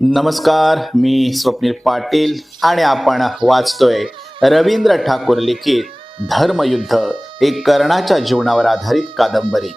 नमस्कार मी स्वप्नील पाटील आणि आपण वाचतोय रवींद्र ठाकूर लिखित धर्मयुद्ध एक कर्णाच्या जीवनावर आधारित कादंबरी.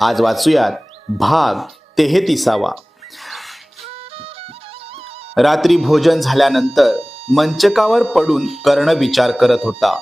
आज वाचूयात भाग तेहतीसावा. रात्री भोजन झाल्यानंतर मंचकावर पडून कर्ण विचार करत होता.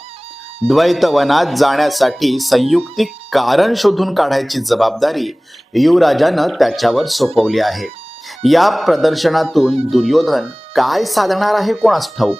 द्वैतवनात जाण्यासाठी संयुक्तिक कारण शोधून काढायची जबाबदारी युवराजानं त्याच्यावर सोपवली आहे. या प्रदर्शनातून दुर्योधन काय साधणार आहे कोणास ठाऊक?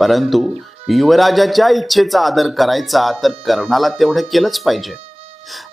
परंतु युवराजाच्या इच्छेचा आदर करायचा तर कर्णाला तेवढं केलंच पाहिजे.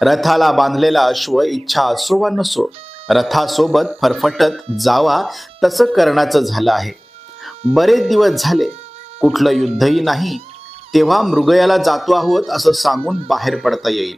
रथाला बांधलेला अश्व इच्छा असो वा नसो रथासोबत फरफटत जावा तसं कर्णाचं झालं आहे. बरेच दिवस झाले कुठलं युद्धही नाही तेव्हा मृगयाला जातो आहोत असं सांगून बाहेर पडता येईल.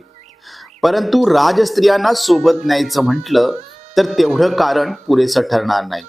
परंतु राजस्त्रियांना सोबत न्यायचं म्हटलं तर तेवढं कारण पुरेसं ठरणार नाही.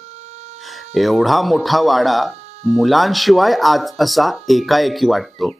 एवढा मोठा वाडा मुलांशिवाय आज असा एकाएकी वाटतो.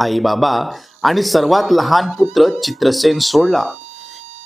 आई बाबा आणि सर्वात लहान पुत्र चित्रसेन सोडला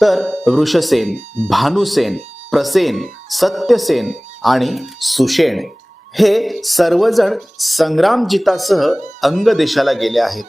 तर वृषसेन भानुसेन प्रसेन सत्यसेन आणि सुषेण हे सर्वजण संग्रामजितासह अंग देशाला गेले आहेत.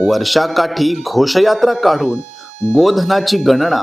वर्षाकाठी घोषयात्रा काढून गोधनाची गणना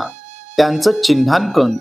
त्यांचं चिन्हांकन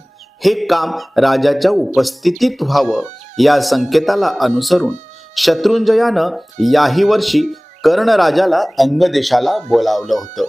हे काम राजाच्या उपस्थितीत व्हावं या संकेताला अनुसरून शत्रुंजयानं याही वर्षी कर्णराजाला अंगदेशाला बोलावलं होतं.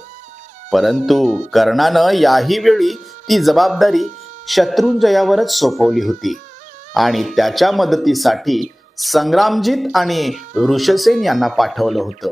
परंतु कर्णानं याही वेळी ती जबाबदारी शत्रुंजयावरच सोपवली होती आणि त्याच्या मदतीसाठी संग्रामजीत आणि ऋषसेन यांना पाठवलं होतं.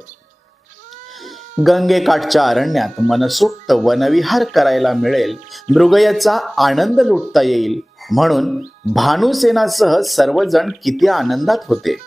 गंगेकाठच्या अरण्यात मनसोक्त वनविहार करायला मिळेल मृगयाचा आनंद लुटता येईल. म्हणून भानुसेनासह सर्वजण किती आनंदात होते.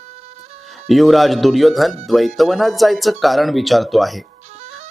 युवराज दुर्योधन द्वैतवनात जायचं कारण विचारतो आहे.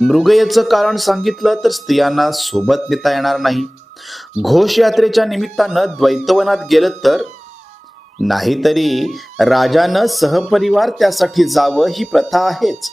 मृगयेचं कारण सांगितलं तर स्त्रियांना सोबत नेता येणार नाही. घोषयात्रेच्या निमित्तानं द्वैतवनात गेलं तर? नाहीतरी राजानं सहपरिवार त्यासाठी जावं ही प्रथा आहेच.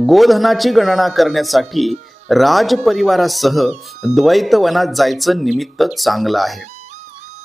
गोधनाची गणना करण्यासाठी राजपरिवारासह द्वैतवनात जायचं निमित्त चांगलं आहे.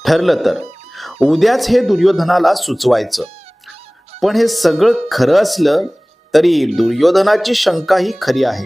ठरलं तर उद्याच हे दुर्योधनाला सुचवायचं. पण हे सगळं खरं असलं तरी दुर्योधनाची शंका ही खरी आहे.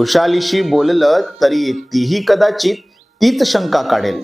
ऋषालीशी बोललं तरी तीही कदाचित तीच शंका काढेल.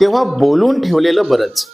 तेव्हा बोलून ठेवलेलं बरंच.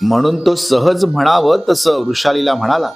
म्हणून तो सहज म्हणावं तसं वृषालीला म्हणाला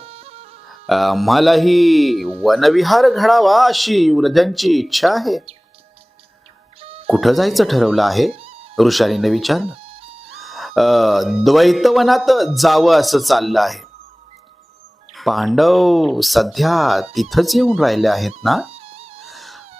"अं, मलाही वनविहार घडावा अशी युवराजांची इच्छा आहे. कुठं जायचं ठरवलं आहे? ऋषालीने विचारलं. "अं, द्वैतवनात जावं असं चाललं आहे. पांडव सध्या तिथंच येऊन राहिले आहेत ना?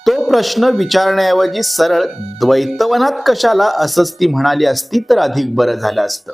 तो प्रश्न विचारण्याऐवजी सरळ द्वैतवनात कशाला असंच ती म्हणाली असती तर अधिक बरं झालं असतं.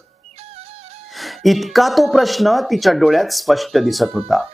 इतका तो प्रश्न तिच्या डोळ्यात स्पष्ट दिसत होता.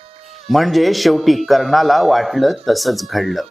म्हणजे शेवटी कर्णाला वाटलं तसंच घडलं.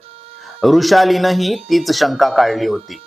ऋषालीनंही तीच शंका काढली होती.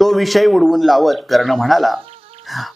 तो विषय उडवून लावत कर्ण म्हणाला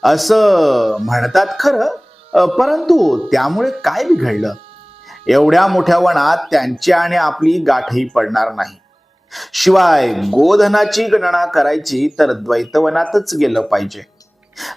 असं म्हणतात खरं परंतु त्यामुळे काय बिघडलं? एवढ्या मोठ्या वनात त्यांची आणि आपली गाठही पडणार नाही. शिवाय गोधनाची गणना करायची तर द्वैतवनातच गेलं पाहिजे.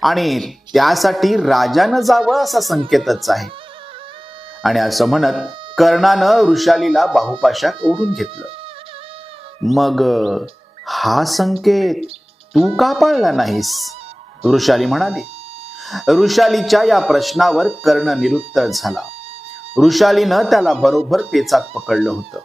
आणि त्यासाठी राजानं जावं असा संकेतच आहे. आणि असं म्हणत कर्णानं ऋषालीला बाहुपाशात ओढून घेतलं. मग हा संकेत तू का पाळला नाहीस? ऋषाली म्हणाली. ऋषालीच्या या प्रश्नावर कर्ण निरुत्तर झाला. ऋषालीनं त्याला बरोबर पेचात पकडलं होतं.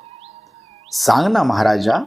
सांग ना महाराजा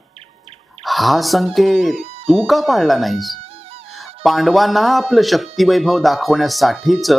हा संकेत तू का पाळला नाहीस? पांडवांना आपलं शक्तिवैभव दाखवण्यासाठीच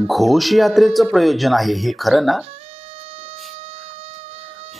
घोषयात्रेचं प्रयोजन आहे हे खरं ना?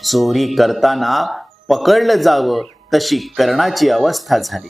चोरी करताना पकडलं जावं तशी कर्णाची अवस्था झाली.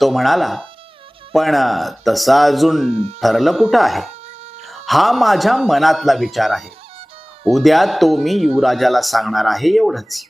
तो म्हणाला पण तसा अजून ठरलं कुठं आहे? हा माझ्या मनातला विचार आहे. उद्या तो मी युवराजाला सांगणार आहे एवढंच.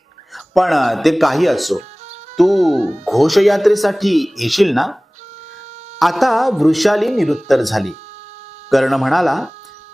पण ते काही असो. तू घोषयात्रेसाठी येशील ना? आता वृषाली निरुत्तर झाली. कर्ण म्हणाला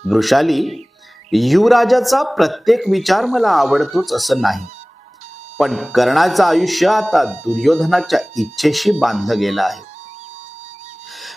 वृषाली युवराजाचा प्रत्येक विचार मला आवडतोच असं नाही. पण कर्णाचं आयुष्य आता दुर्योधनाच्या इच्छेशी बांधलं गेलं आहे.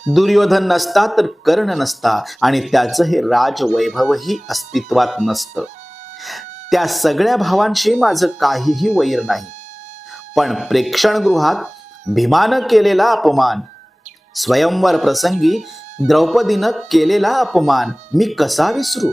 दुर्योधन नसता तर कर्ण नसता आणि त्याचं हे राजवैभवही अस्तित्वात नसतं. त्या सगळ्या भावांशी माझं काहीही वैर नाही. पण प्रेक्षणगृहात भीमानं केलेला अपमान स्वयंवर प्रसंगी द्रौपदीनं केलेला अपमान मी कसा विसरू?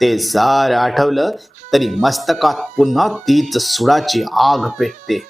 ते सार आठवलं तरी मस्तकात पुन्हा तीच सुडाची आग पेटते.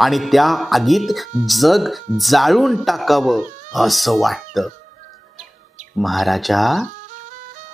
आणि त्या आगीत जग जाळून टाकावं असं वाटतं. महाराजा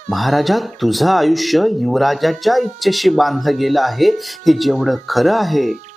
महाराजा तुझं आयुष्य युवराजाच्या इच्छेशी बांधलं गेलं आहे. हे जेवढं खरं आहे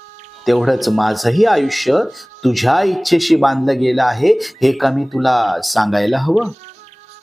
तेवढंच माझंही आयुष्य तुझ्या इच्छेशी बांधलं गेलं आहे हे का मी तुला सांगायला हवं?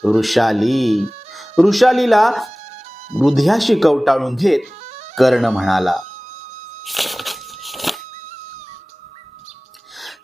ऋषाली ऋषालीला हृदयाशी कवटाळून घेत कर्ण म्हणाला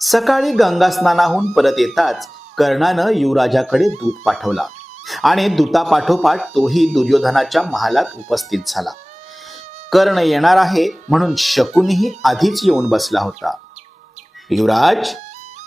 सकाळी गंगा स्नानाहून परत येताच कर्णानं युवराजाकडे दूत पाठवला आणि दूतापाठोपाठ तोही दुर्योधनाच्या महालात उपस्थित झाला. कर्ण येणार आहे म्हणून शकुनीही आधीच येऊन बसला होता. युवराज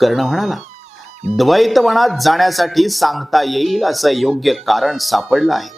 कर्ण म्हणाला द्वैतवनात जाण्यासाठी सांगता येईल असं योग्य कारण सापडलं आहे.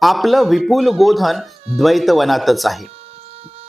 आपलं विपुल गोधन द्वैतवनातच आहे.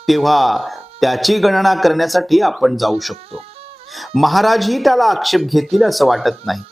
तेव्हा त्याची गणना करण्यासाठी आपण जाऊ शकतो. महाराजही त्याला आक्षेप घेतील असं वाटत नाही.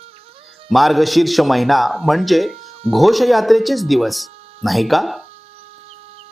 मार्गशीर्ष महिना म्हणजे घोषयात्रेचेच दिवस नाही का?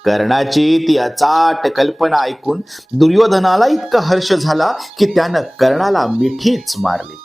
कर्णाची ती अचाट कल्पना ऐकून दुर्योधनाला इतका हर्ष झाला की त्यानं कर्णाला मिठीच मारली.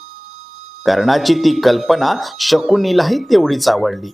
कर्णाची ती कल्पना शकुनीलाही तेवढीच आवडली.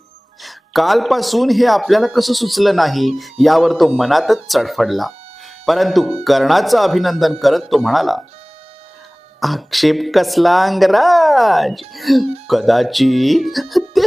कालपासून हे आपल्याला कसं सुचलं नाही यावर तो मनातच चडफडला. परंतु कर्णाचं अभिनंदन करत तो म्हणाला आक्षेप कसला अंगराज? कदाचित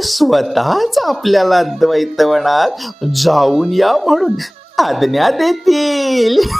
ते स्वतःच आपल्याला द्वैतवनात जाऊन या म्हणून आज्ञा देतील.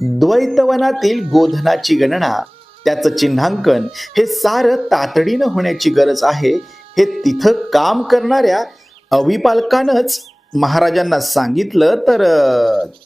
द्वैतवनातील गोधनाची गणना त्याचं चिन्हांकन हे सारं तातडीनं होण्याची गरज आहे हे तिथं काम करणाऱ्या अविपालकानंच महाराजांना सांगितलं तर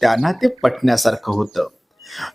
त्यांना ते पटण्यासारखं होतं.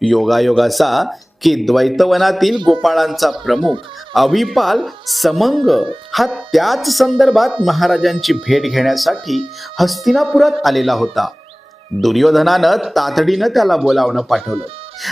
योगायोगाचा की द्वैतवनातील गोपाळांचा प्रमुख अविपाल समंग हा त्याच संदर्भात महाराजांची भेट घेण्यासाठी हस्तिनापुरात आलेला होता. दुर्योधनानं तातडीनं त्याला बोलावणं पाठवलं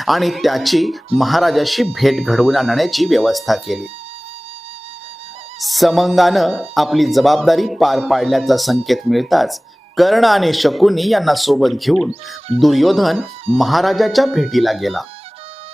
आणि त्याची महाराजाशी भेट घडवून आणण्याची व्यवस्था केली. समंगानं आपली जबाबदारी पार पाडल्याचा संकेत मिळताच कर्ण आणि शकुनी यांना सोबत घेऊन दुर्योधन महाराजाच्या भेटीला गेला.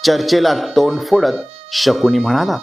चर्चेला तोंड फोडत शकुनी म्हणाला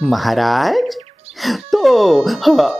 महाराज? तो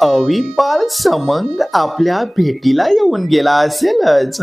अविपाल समंग आपल्या भेटीला येऊन गेला असेलच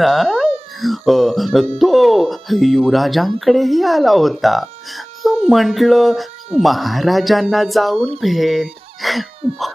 तो युवराजांकडेही आला होता. म्हंटल महाराजांना जाऊन भेट.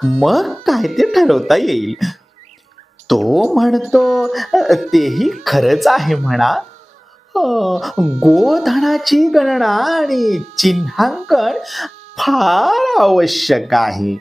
मग काय ते ठरवता येईल? तो म्हणतो तेही खरंच आहे म्हणा. गोधनाची गणना आणि चिन्हांकन फार आवश्यक आहे.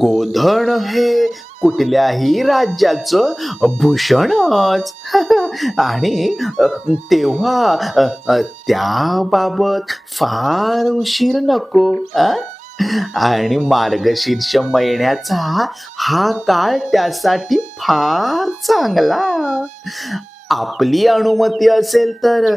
गोधन हे कुठल्याही राज्याचं भूषणच. आणि तेव्हा त्याबाबत फार उशीर नको आणि मार्गशीर्ष महिन्याचा हा काळ त्यासाठी फार चांगला. आपली अनुमती असेल तर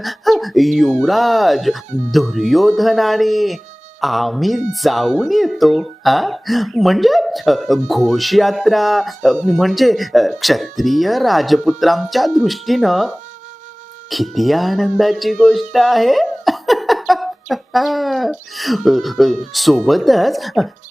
युवराज दुर्योधन आणि आम्ही जाऊन येतो हा? म्हणजे घोषयात्रा म्हणजे क्षत्रिय राजपुत्रांच्या दृष्टीनं किती आनंदाची गोष्ट आहे. सोबतच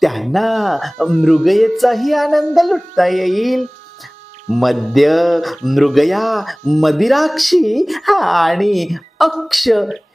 त्यांना मृगयेचाही आनंद लुटता येईल. मद्य मृगया मदिराक्षी आणि अक्ष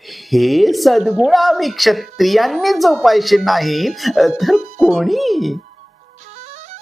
हे सद्गुण आम्ही क्षत्रियांनी जोपायचे नाही तर कोणी?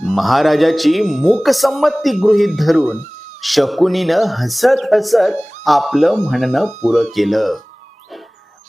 महाराजाची मूकसंमती गृहीत धरून शकुनीनं हसत हसत आपलं म्हणणं पुरं केलं.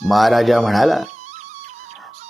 महाराजा म्हणाला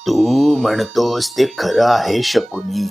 तू म्हणतोस ते खरं आहे शकुनी.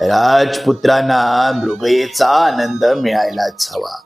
राजपुत्रांना मृगयेचा आनंद मिळायलाच हवा.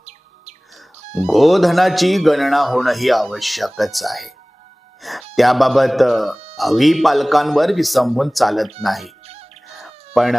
गोधनाची गणना होणं ही आवश्यकच आहे. त्याबाबत अवी पालकांवर विसंबून चालत नाही. पण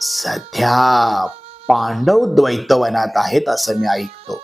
सध्या पांडव द्वैतवनात आहेत असं मी ऐकतो.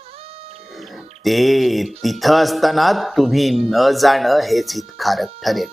ते तिथं असताना तुम्ही न जाणं हेच हितकारक ठरेल.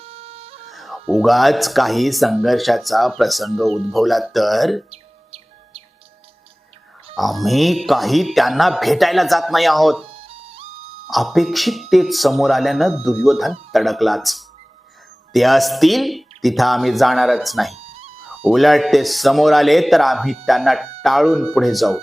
उगाच काही संघर्षाचा प्रसंग उद्भवला तर आम्ही काही त्यांना भेटायला जात नाही आहोत. अपेक्षित तेच समोर आल्यानं दुर्योधन तडकलाच. ते असतील तिथं आम्ही जाणारच नाही. उलट ते समोर आले तर आम्ही त्यांना टाळून पुढे जाऊ.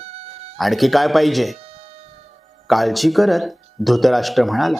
आणखी काय पाहिजे? काळजी करत धृतराष्ट्र म्हणाला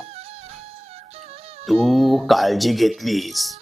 तू काळजी घेतलीस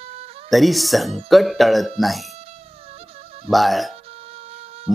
तरी संकट टळत नाही. बाळ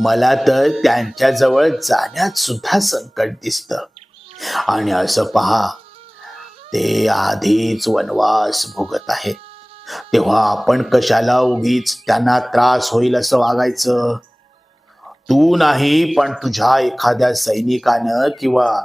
मला तर त्यांच्याजवळ जाण्यात सुद्धा संकट दिसत. आणि असं पहा ते आधीच वनवास भोगत आहेत. तेव्हा आपण कशाला उगीच त्यांना त्रास होईल असं वागायचं? तू नाही पण तुझ्या एखाद्या सैनिकानं किंवा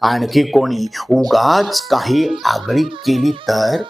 आणखी कोणी उगाच काही आगळी केली तर?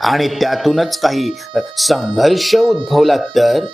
आणि त्यातूनच काही संघर्ष उद्भवला तर?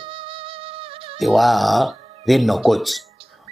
तेव्हा हे नकोच.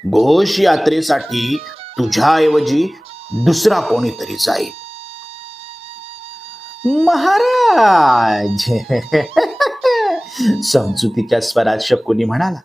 घोष यात्रेसाठी तुझ्याऐवजी दुसरा कोणीतरी जाईल. महाराज! समजुतीच्या स्वरात शकुनी म्हणाला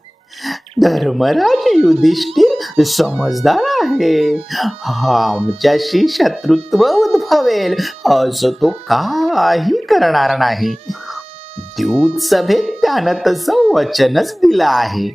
धर्मराज युधिष्ठिर समजदार आहे. आमच्याशी शत्रुत्व उद्भवेल. असं तो काही करणार नाही. द्यूत सभेत त्यानं तसं वचनच दिलं आहे.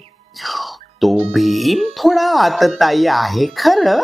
तो भीम थोडा आतताई आहे खरं.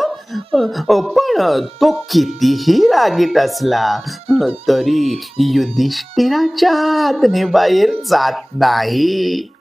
पण तो कितीही रागीट असला तरी युधिष्ठिराच्या आज्ञेबाहेर जात नाही.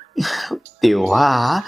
तेव्हा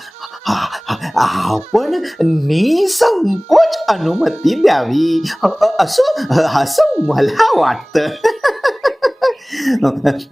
आपण निसंकोच अनुमती द्यावी. असं असं मला वाटतं.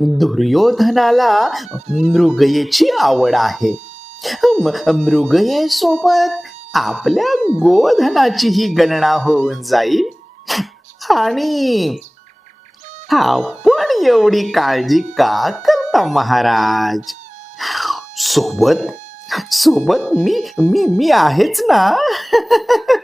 दुर्योधनाला मृगयेची आवड आहे. मृगयेसोबत आपल्या गोधनाची ही गणना होऊन जाईल. आणि आपण एवढी काळजी का करता महाराज? सोबत सोबत मी मी मी आहेच ना?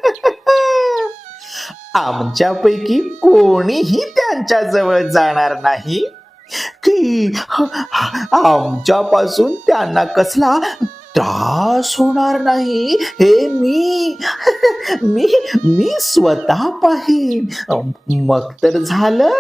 आमच्यापैकी कोणीही त्यांच्या जवळ जाणार नाही. की आमच्यापासून त्यांना कसला त्रास होणार नाही हे मी मी मी स्वतः पाहिन. मग तर झालं.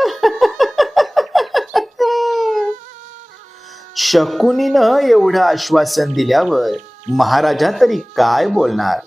शकुनीनं एवढं आश्वासन दिल्यावर महाराजा तरी काय बोलणार?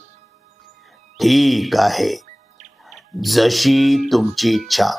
ठीक आहे. जशी तुमची इच्छा.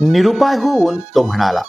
निरुपाय होऊन तो म्हणाला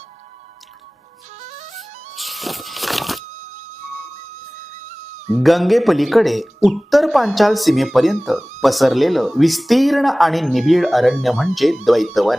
गंगेपलीकडे उत्तर पांचाल सीमेपर्यंत पसरलेलं विस्तीर्ण आणि निबिड अरण्य म्हणजे द्वैतवन.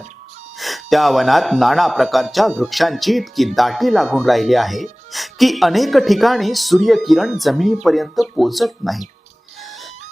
त्या वनात नाना प्रकारच्या वृक्षांची इतकी दाटी लागून राहिली आहे की अनेक ठिकाणी सूर्यकिरण जमिनीपर्यंत पोचत नाही.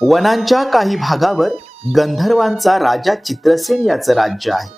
वनांच्या काही भागावर गंधर्वांचा राजा चित्रसेन याचं राज्य आहे.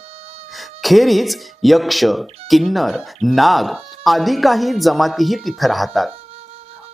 खेरीज यक्ष किन्नर नाग आदी काही जमातीही तिथं राहतात.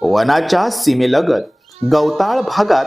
वनाच्या सीमेलगत गवताळ भागात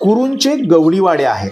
कुरूंचे गवळीवाडे आहेत.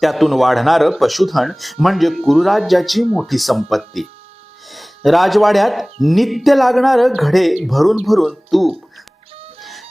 त्यातून वाढणारं पशुधन म्हणजे कुरुराज्याची मोठी संपत्ती. राजवाड्यात नित्य लागणारं घडे भरून भरून तूप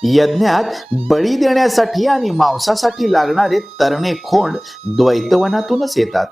यज्ञात बळी देण्यासाठी आणि मांसासाठी लागणारे तरणे खोंड द्वैतवनातूनच येतात.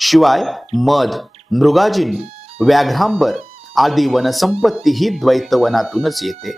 शिवाय मध मृगाजिन व्याघ्रांबर आदी वनसंपत्ती ही द्वैतवनातूनच येते.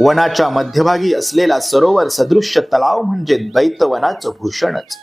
वनाच्या मध्यभागी असलेला सरोवर सदृश्य तलाव म्हणजे द्वैतवनाचं भूषणच.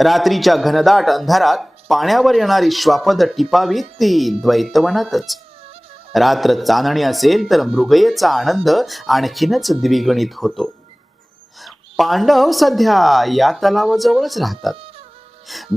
रात्रीच्या घनदाट अंधारात पाण्यावर येणारी श्वापद टिपावी ती द्वैतवनातच. रात्र चांदणी असेल तर मृगयेचा आनंद आणखीनच द्विगणित होतो. पांडव सध्या या तलावाजवळच राहतात.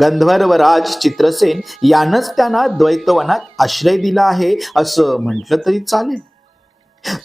गंधर्व राज चित्रसेन यानंच त्यांना द्वैतवनात आश्रय दिला आहे असं म्हटलं तरी चालेल.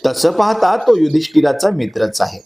तसं पाहता तो युधिष्ठिराचा मित्रच आहे.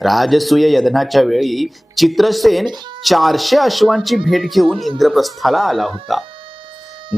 राजसूय यज्ञाच्या वेळी चित्रसेन चारशे अश्वांची भेट घेऊन इंद्रप्रस्थाला आला होता.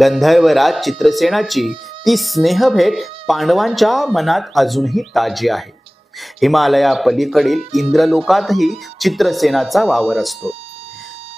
गंधर्वराज चित्रसेनाची ती स्नेहभेट पांडवांच्या मनात अजूनही ताजी आहे. हिमालया पलीकडील इंद्रलोकातही चित्रसेनाचा वावर असतो.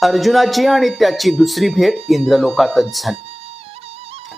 अर्जुनाची आणि त्याची दुसरी भेट इंद्रलोकातच झाली.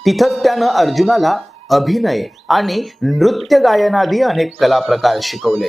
तिथंच त्यानं अर्जुनाला अभिनय आणि नृत्य गायनादी अनेक कला प्रकार शिकवले.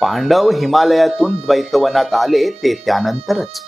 पांडव हिमालयातून द्वैतवनात आले ते त्यानंतरच.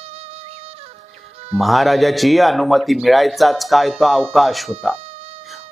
महाराजाची अनुमती मिळायचाच काय तो अवकाश होता.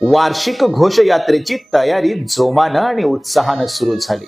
वार्षिक घोषयात्रेची तयारी जोमानं आणि उत्साहानं सुरू झाली.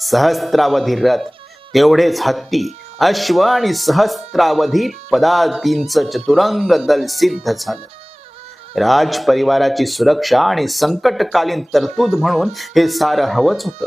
सहस्त्रावधी रथ तेवढेच हत्ती अश्व आणि सहस्त्रावधी पदातींचं चतुरंग दल सिद्ध झालं. राज परिवाराची सुरक्षा आणि संकटकालीन तरतूद म्हणून हे सारं हवंच होतं.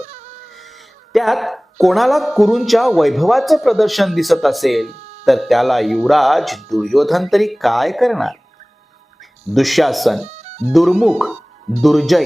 त्यात कोणाला कुरूंच्या वैभवाचं प्रदर्शन दिसत असेल तर त्याला युवराज दुर्योधन तरी काय करणार? दुःशासन दुर्मुख दुर्जय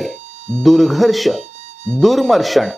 दुर्घर्ष दुर्मर्षण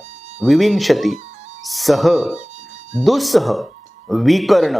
विविंशती सह दुस्सह विकर्ण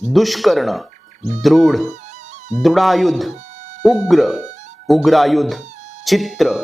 दुष्कर्ण दृढ दृढायुध उग्र उग्रायुध चित्र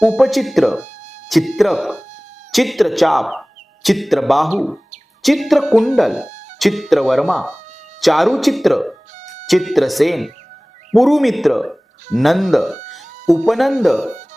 उपचित्र चित्रक चित्रचाप चित्रबाहू चित्रकुंडल चित्रवर्मा चारुचित्र चित्रसेन पुरुमित्र नंद उपनंद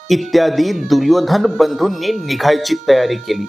इत्यादी दुर्योधन बंधूंनी निघायची तयारी केली.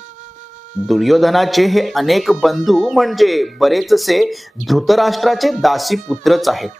दुर्योधनाचे हे अनेक बंधू म्हणजे बरेचसे धृतराष्ट्राचे दासी पुत्रच आहेत.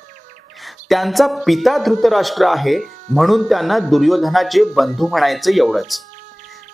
त्यांचा पिता धृतराष्ट्र आहे म्हणून त्यांना दुर्योधनाचे बंधू म्हणायचं एवढंच.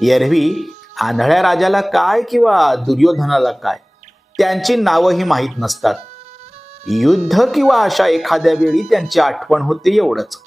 एरवी आंधळ्या राजाला काय किंवा दुर्योधनाला काय? त्यांची नावंही माहीत नसतात. युद्ध किंवा अशा एखाद्या वेळी त्यांची आठवण होते एवढंच.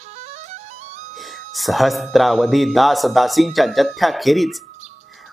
सहस्त्रावधी दास दासींच्या जथ्याखेरीज.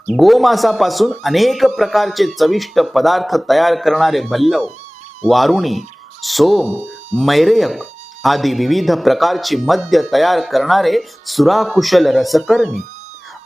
गोमासापासून अनेक प्रकारचे चविष्ट पदार्थ तयार करणारे बल्लव वारुणी सोम मैरेयक आदी विविध प्रकारची मद्य तयार करणारे सुराकुशल रसकर्मी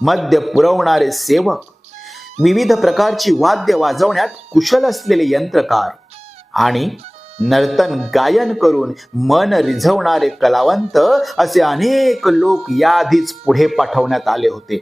मद्य पुरवणारे सेवक विविध प्रकारची वाद्य वाजवण्यात कुशल असलेले यंत्रकार आणि नर्तन गायन करून मन रिझवणारे कलावंत असे अनेक लोक याआधीच पुढे पाठवण्यात आले होते.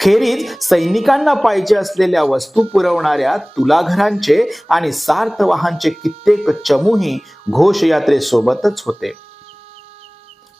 खेरीज सैनिकांना पाहिजे असलेल्या वस्तू पुरवणाऱ्या तुलाघरांचे आणि सार्थवाहांचे कित्येक चमूही घोषयात्रेसोबतच होते.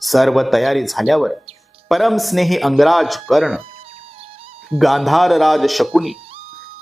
सर्व तयारी झाल्यावर परमस्नेही अंगराज कर्ण गांधारराज शकुनी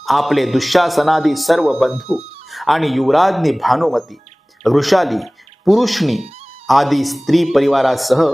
आपले दुःशासनादी सर्व बंधू आणि युवराजनी भानुमती वृषाली पुरुषणी आदी स्त्री परिवारासह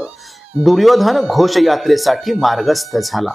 दुर्योधन घोषयात्रेसाठी मार्गस्थ झाला.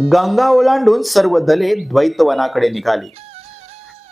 गंगा ओलांडून सर्व दले द्वैतवनाकडे निघाली.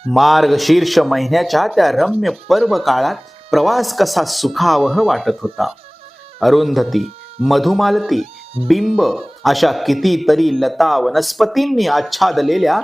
मार्गशीर्ष महिन्याच्या त्या रम्य पर्व काळात प्रवास कसा सुखावह वाटत होता. अरुंधती मधुमालती बिंब अशा कितीतरी लता वनस्पतींनी आच्छादलेल्या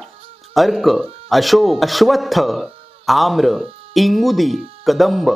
अर्क अशोक अश्वत्थ आम्र इंगुदी कदंब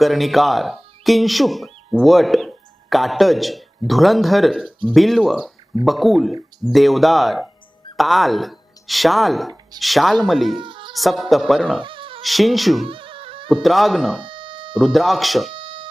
कर्णिकार किंशुक वट काटज धुरंधर बिल्व बकुल देवदार ताल शाल शालमली सप्तपर्ण शिंशु पुत्राग्न रुद्राक्ष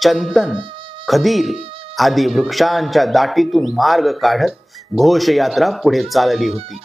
चंतन खदीर आदी वृक्षांच्या दाटीतून मार्ग काढत घोषयात्रा पुढे चालली होती.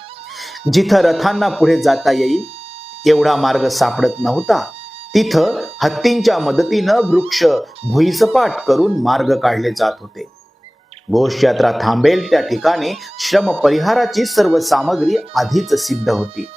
जिथं रथांना पुढे जाता येईल एवढा मार्ग सापडत नव्हता. तिथं हत्तींच्या मदतीनं वृक्ष भुईसपाट करून मार्ग काढले जात होते. घोषयात्रा थांबेल त्या ठिकाणी श्रम परिहाराची सर्व सामग्री आधीच सिद्ध होती.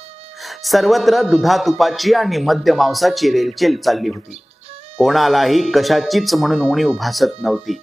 सर्वत्र दुधा तुपाची आणि मद्य मांसाची रेलचेल चालली होती. कोणालाही कशाचीच म्हणून उणीव भासत नव्हती.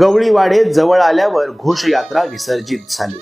गवळीवाडे जवळ आल्यावर घोषयात्रा विसर्जित झाली.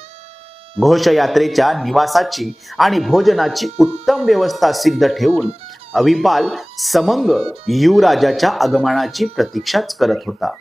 घोषयात्रेच्या निवासाची आणि भोजनाची उत्तम व्यवस्था सिद्ध ठेवून अविपाल समंग युवराजाच्या आगमनाची प्रतीक्षाच करत होता.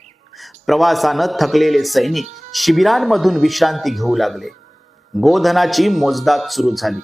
प्रवासानं थकलेले सैनिक शिबिरांमधून विश्रांती घेऊ लागले. गोधनाची मोजदात सुरू झाली.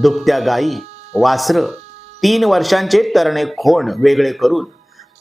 दुपत्या गायी वासर तीन वर्षांचे तरणे खोण वेगळे करून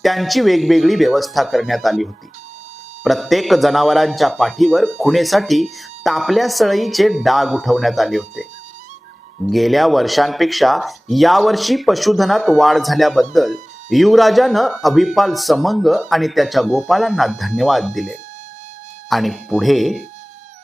त्यांची वेगवेगळी व्यवस्था करण्यात आली होती. प्रत्येक जनावरांच्या पाठीवर खुणेसाठी तापल्या सळईचे डाग उठवण्यात आले होते. गेल्या वर्षांपेक्षा यावर्षी पशुधनात वाढ झाल्याबद्दल युवराजानं अभिपाल समंग आणि त्याच्या गोपालांना धन्यवाद दिले. आणि पुढे